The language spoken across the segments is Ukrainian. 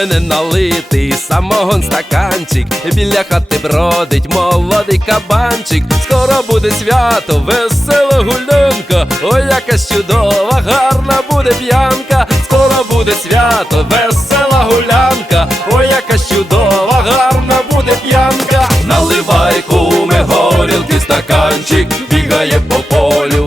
мене налитий самогон стаканчик, біля хати бродить молодий кабанчик. Скоро буде свято, весела гулянка, ой, яка чудова, гарна буде п'янка. Скоро буде свято, весела гулянка, ой, яка чудова, гарна буде п'янка. Наливай куме горілки стаканчик, бігає по полю,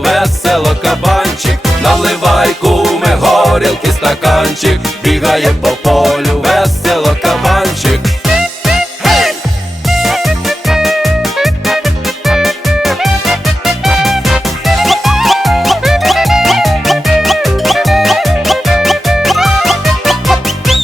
весело кабанчик. Наливай куме горілки стаканчик, бігає по полю,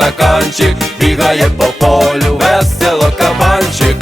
стаканчик, бігає по полю, весело кабанчик.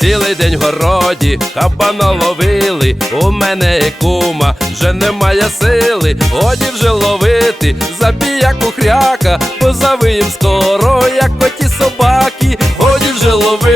Цілий день в городі кабана ловили, у мене є кума, вже немає сили, годі вже ловити, забіяку хряка, позавиєм скоро,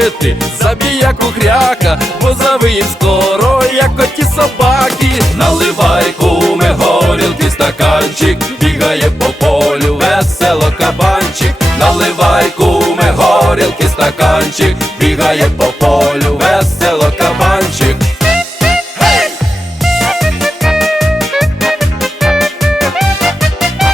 вже як забіяку хряка, позавиєм скоро, як коті собаки, наливай куме горілки стаканчик, бігає по полю, весело кабанчик, наливай куме горілки стаканчик, бігає по полю, весело кабанчик.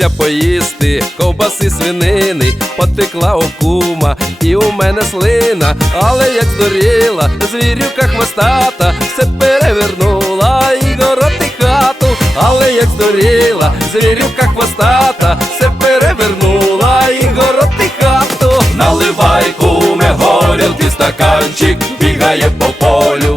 Хочеться поїсти ковбаси свинини, потекла окума, і у мене слина, але як здуріла, звірюка хвостата, все перевернула і город і хату, але як здуріла, звірюка хвостата, все перевернула і город і хату. Наливай куме горілки стаканчик, бігає по полю,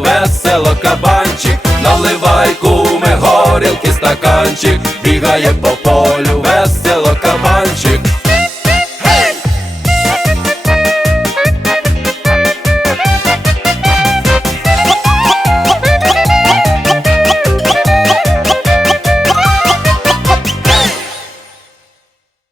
весело кабанчик, наливай куме горілки стаканчик, бігає по полю, весело